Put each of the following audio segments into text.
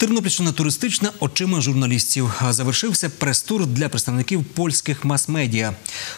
Тернопільщина туристична очима журналістів. Завершився прес-тур для представників польських мас-медіа.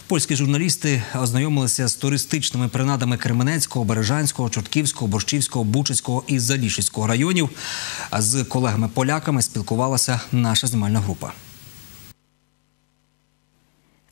Польські журналісти ознайомилися з туристичними принадами Кременецького, Бережанського, Чортківського, Борщівського, Бучицького і Залішицького районів. З колегами-поляками спілкувалася наша знімальна група.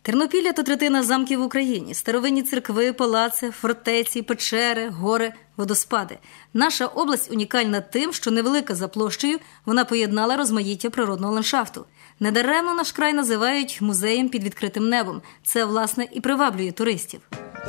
Тернопілля то третина замків в Україні, старовинні церкви, палаци, фортеці, печери, гори, водоспади. Наша область унікальна тим, що невелика за площею, вона поєднала розмаїття природного ландшафту. Недаремно наш край називають музеєм під відкритим небом. Це, власне, і приваблює туристів.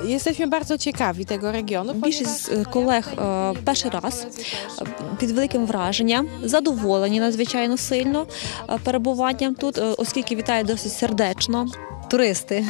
Jesteśmy bardzo ciekawi tego regionu. Більшість з колег е, перший раз е, під великим враженням, задоволені надзвичайно сильно е, перебуванням тут, е, оскільки вітають досить сердечно. Туристи.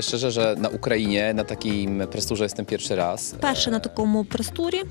Szczerze, że na Ukrainie na takim presturze jestem pierwszy raz. Перше на такому прес-турі,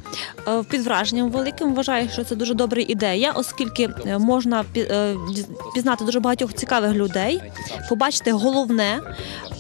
е, під враженням великим вважаю, що це дуже добра ідея, оскільки е, можна пі- е, діз- пізнати дуже багатьох цікавих людей, побачити головне,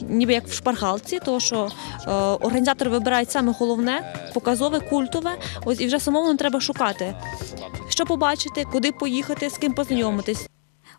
ніби як в шпаргалці, тому що е, організатори вибирають саме головне, показове, культове. Ось і вже самому не треба шукати, що побачити, куди поїхати, з ким познайомитись.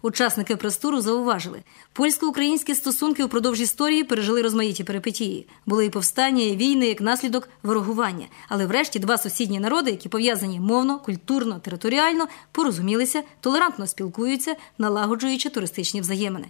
Учасники прес-туру зауважили, польсько-українські стосунки упродовж історії пережили розмаїті перипетії. Були і повстання, і війни як наслідок ворогування. Але врешті два сусідні народи, які пов'язані мовно, культурно, територіально, порозумілися, толерантно спілкуються, налагоджуючи туристичні взаємини.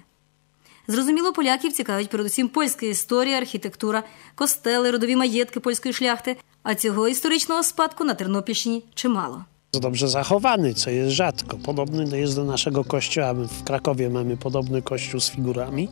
Зрозуміло, поляків цікавить передусім польська історія, архітектура, костели, родові маєтки польської шляхти. А цього історичного спадку на Тернопільщині чимало. Jest dobrze zachowany, co jest rzadko. Podobny jest do naszego kościoła. My w Krakowie mamy podobny kościół z figurami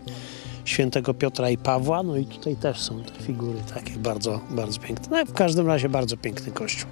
świętego Piotra i Pawła. No i tutaj też są te figury takie bardzo, bardzo piękne. No, w każdym razie bardzo piękny kościół.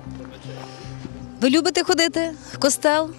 Ви любите ходити в костел,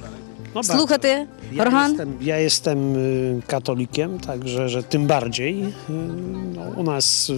No слухати Ja орган? jestem, ja jestem y, katolikiem, także że tym bardziej y, no, u nas y,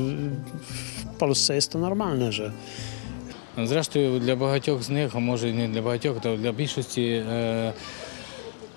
w Polsce jest to normalne, że Зрештою, для багатьох з них, а може не для багатьох, то для більшості е,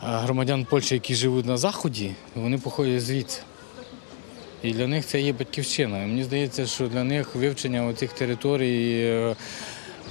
громадян Польщі, які живуть на Заході, вони походять звідси. І для них це є батьківщина. Мені здається, що для них вивчення цих територій, е,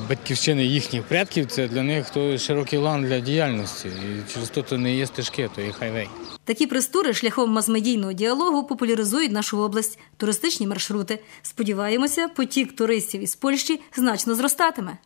батьківщини їхніх предків, це для них то широкий лан для діяльності. І через то то не є стежки, то є хайвей. Такі прес-тури шляхом мас-медійного діалогу популяризують нашу область, туристичні маршрути. Сподіваємося, потік туристів із Польщі значно зростатиме.